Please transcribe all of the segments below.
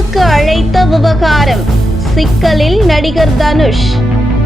ரூமுக்கு அழைத்த விவகாரம். சிக்கலில் நடிகர் தனுஷ்.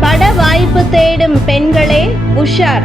பட வாய்ப்பு தேடும் பெண்களே உஷார்.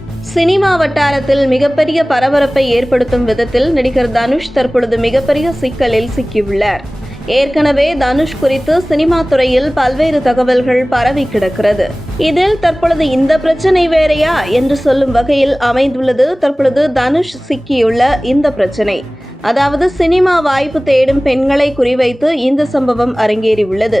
சினிமா வட்டாரத்தில் மிகப்பெரிய பரபரப்பை ஏற்படுத்தும் விதத்தில் நடிகர் தனுஷ் தற்பொழுது மிகப்பெரிய சிக்கலில் சிக்கியுள்ளார். ஏற்கனவே தனுஷ் குறித்து சினிமா துறையில் பல்வேறு தகவல்கள் பரவி கிடக்கிறது. இதில் தற்பொழுது இந்த பிரச்சனை வேறையா என்று சொல்லும் வகையில் அமைந்துள்ளது தற்பொழுது தனுஷ் சிக்கியுள்ள இந்த பிரச்சனை. அதாவது சினிமா வாய்ப்பு தேடும் பெண்களை குறிவைத்து இந்த சம்பவம் அரங்கேறியுள்ளது.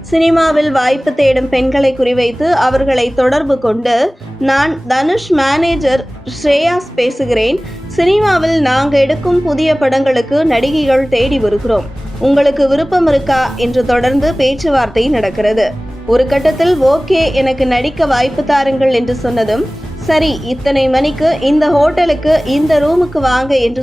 சினிமாவில் வாய்ப்பு தேடும் பெண்களை குறிவைத்து அவர்களை தொடர்பு கொண்டு நான் தனுஷ் மேனேஜர் ஸ்ரேயாஸ் பேசுகிறேன். சினிமாவில் நாங்கள் எடுக்கும் புதிய படங்களுக்கு நடிகைகள் தேடி வருகிறோம். உங்களுக்கு விருப்பம் இருக்கா என்று தொடர்ந்து பேச்சுவார்த்தை நடக்கிறது. ஒரு கட்டத்தில் ஓகே எனக்கு நடிக்க வாய்ப்பு தாருங்கள் என்று சொன்னதும் சரி இத்தனை மணிக்கு இந்த ஹோட்டலுக்கு இந்த ரூமுக்கு வாங்க என்று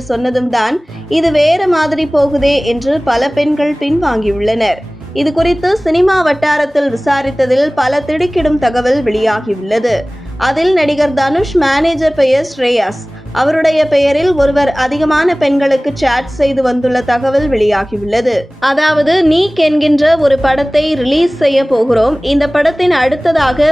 சொன்னதும் தான் இது வேற மாதிரி போகுதே என்று பல பெண்கள் பின்வாங்கியுள்ளனர். இது குறித்து சினிமா வட்டாரத்தில் விசாரித்ததில் பல திடுக்கிடும் தகவல் வெளியாகியுள்ளது. அதில் நடிகர் தனுஷ் மேனேஜர் பெயர் ஸ்ரேயாஸ். அவருடைய பெயரில் ஒருவர் அதிகமான பெண்களுக்கு சாட் செய்து வந்துள்ள தகவல் வெளியாகியுள்ளது. அதாவது நீக் என்கின்ற ஒரு படத்தை ரிலீஸ் செய்ய போகிறோம். இந்த படத்தின் அடுத்ததாக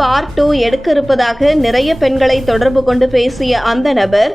பார்ட் டூ எடுக்க இருப்பதாக நிறைய பெண்களை தொடர்பு கொண்டு பேசிய அந்த நபர்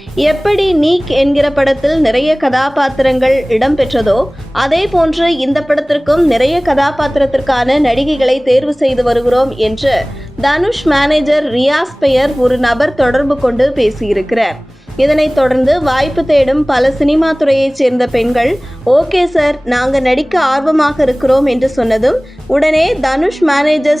எப்படி நீக் என்கிற படத்தில் நிறைய கதாபாத்திரங்கள் இடம்பெற்றதோ அதே போன்று இந்த படத்திற்கும் நிறைய கதாபாத்திரத்திற்கான நடிகைகளை தேர்வு செய்து வருகிறோம் என்று தனுஷ் மேனேஜர் ரியாஸ் பெயர் ஒரு நபர் தொடர்பு கொண்டு பேசியிருக்கிறார். இதனைத் தொடர்ந்து வாய்ப்பு தேடும் பல சினிமா துறையைச் சேர்ந்த பெண்கள் ஓகே சார் நாங்கள் நடிக்க ஆர்வமாக இருக்கிறோம் என்று சொன்னதும் உடனே தனுஷ் மேனேஜர்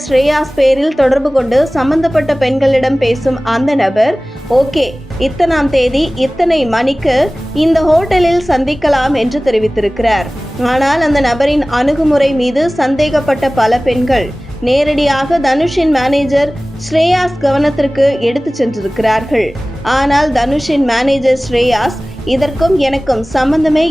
ஸ்ரேயாஸ் பேரில் தொடர்பு கொண்டு சம்பந்தப்பட்ட பெண்களிடம் பேசும் அந்த நபர் ஓகே இத்தனாம் தேதி இத்தனை மணிக்கு இந்த ஹோட்டலில் சந்திக்கலாம் என்று தெரிவித்திருக்கிறார். ஆனால் அந்த நபரின் அணுகுமுறை மீது சந்தேகப்பட்ட பல பெண்கள் நேரடியாக தனுஷின் மேனேஜர் ஸ்ரேயாஸ் கவனத்திற்கு எடுத்து சென்றிருக்கிறார்கள். ஆனால் தனுஷின் மேனேஜர் ஸ்ரேயாஸ் இதற்கும் எனக்கும் சம்பந்தமே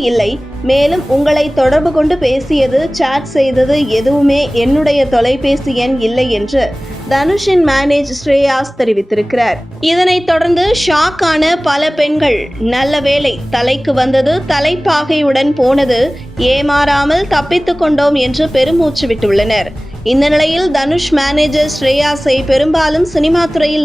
இல்லை. மேலும் உங்களை தொடர்பு கொண்டு பேசியது சாட் செய்தது எதுவுமே என்னுடைய தொலைபேசி எண் இல்லை என்று தனுஷின் மேனேஜ் ஸ்ரேயாஸ் தெரிவித்திருக்கிறார். இதனைத் தொடர்ந்து ஷாக் ஆன பல பெண்கள் நல்ல வேலை தலைக்கு வந்தது தலைப்பாகையுடன் போனது ஏமாறாமல் தப்பித்துக் கொண்டோம் என்று பெருமூச்சு விட்டுள்ளனர். இந்த நிலையில் தனுஷ் மேனேஜர் ஸ்ரேயாஸை பெரும்பாலும் சினிமா துறையில்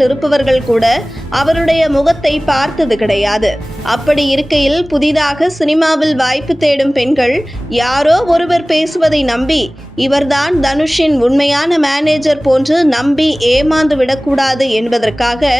இருப்பவர்கள் கூட அவருடைய முகத்தை பார்த்தது கிடையாது. அப்படி இருக்கையில் புதிதாக சினிமாவில் வாய்ப்பு தேடும் பெண்கள் யாரோ ஒருவர் பேசுவதை நம்பி இவர்தான் தனுஷின் உண்மையான மேனேஜர் போன்று நம்பி ஏமாந்து விடக்கூடாது என்பதற்காக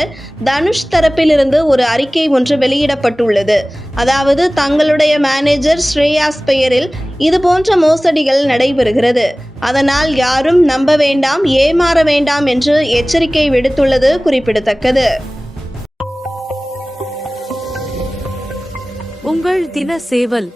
தனுஷ் தரப்பிலிருந்து ஒரு அறிக்கை ஒன்று வெளியிடப்பட்டுள்ளது. அதாவது தங்களுடைய மேனேஜர் ஸ்ரேயாஸ் பெயரில் இது போன்ற மோசடிகள் நடைபெறுகிறது. அதனால் யாரும் நம்ப வேண்டாம் ஏமாற வேண்டாம் என்று எச்சரிக்கை விடுத்துள்ளது குறிப்பிடத்தக்கது. உங்கள் தின சேவல்